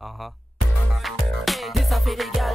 Uh huh. This a for the gal.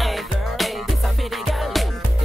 Hey, this a for the gal.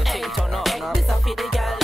Hey, turn up, this a for the gal.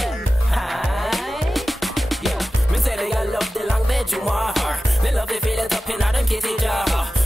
Hi. Yeah, me say gal love the long bedroom. They love it up in kitty.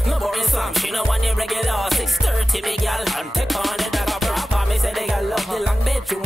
No boring she no want the regular. Six thirty, me gal and take the. Me say gal love the long bedroom.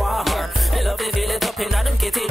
They love it up in kitty.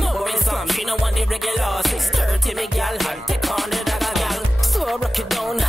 No boring she no want the regular. Six thirty, me gal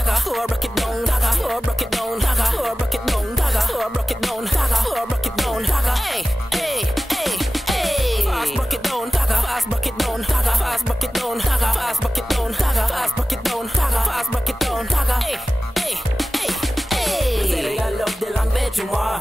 dagger. So rock it down, dagger. So rock it down, dagger. So rock it down, dagger. So rock it down, dagger. So rock it down, dagger. Hey, hey, hey, hey. Fast rock it down, dagger. Fast rock it down, dagger. Fast rock it down, dagger. Fast rock it down, dagger. Fast rock it down, dagger. Fast rock it down, dagger. Hey, hey, hey, hey. Say all love the long bedroom war.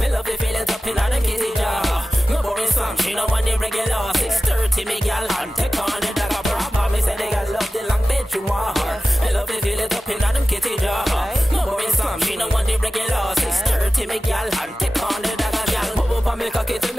Me love to feel it up in them kitty jar. No boring slam, she no want the regular. Six thirty, me gal and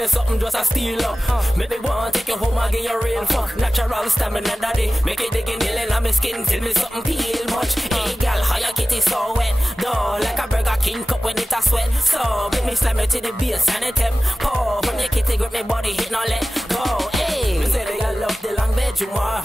something just a steal up. Maybe wanna take you home and get your real fuck. Natural stamina daddy, make it dig in nail on me skin till me something peel much. Hey gal, how your kitty so wet? Duh, like a Burger King cup when it a sweat. So make me slam it to the base and it temp. Oh, from your kitty grip me body hit no let go. Hey, me say they got love the long bedroom war.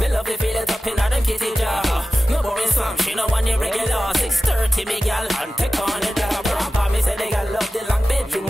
They love to feel it up in them kitty jar. No boring slam, she no want the regular. Six thirty, me gal and take on the dagger proper. Me say they got love the long bedroom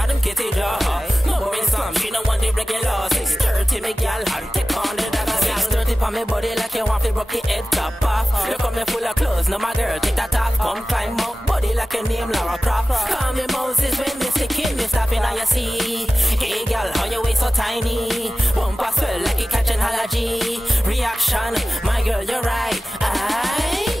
them kitty jar. No slam, she no want the regular. Six thirty, me gal and take on the dagger. Six thirty pa me body like you want to rock the head top off. You come here full of clothes, no my girl, take that off. Come climb up, body like a name Lara Croft. Call me Moses when me sticking, me stopping on your seat. Hey gal, how your waist so tiny? Bumper swell like you catching allergy. Reaction, my girl, you're right. I,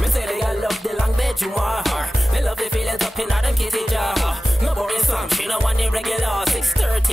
Me say they all love the long bedroom war. They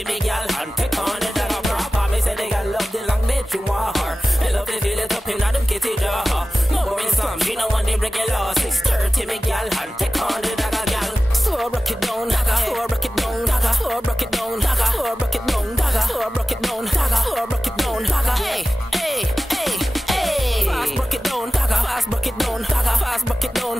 Me gal and take on the dagger proper. Me say they all love the long bedroom war. They love to feel it up in them kitty jar. No boring slam, she no want the regular. Six thirty, me gal and take on the dagger gal. So rock it down, dagger. So rock it down, dagger. So rock it down, dagger. So rock it down, dagger. So rock it down, dagger. So rock it down, dagger. Hey, hey, hey, hey. Fast rock it down, dagger. Fast rock it down, dagger. Fast rock it down,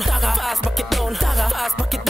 dagger. Fast rock it down, dagger. Fast rock it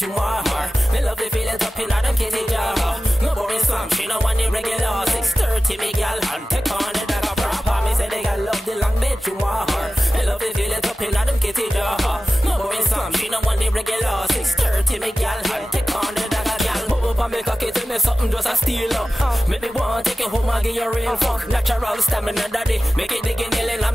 the long bedroom war. Me love to feel it up in them kitty jar. No boring slam, she no want the regular. Six thirty, me gal and take on the dagger proper. Me say they all love the long bedroom war. Me love to feel it up in them kitty jar. No boring slam, she no want the regular. Six thirty, me gal and take on the dagger gal. Bubble pa me cocky tell me something just a steal up. Make me want take you home and get your real fuck. Natural stamina daddy, make it dig in nail on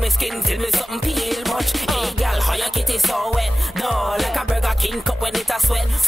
me skin till me something peel much. Hey gal, how your kitty so wet?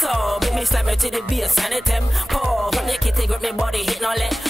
tall. Boom, me slam it to the bass and it tempo. From the kitty grip me body, hit no let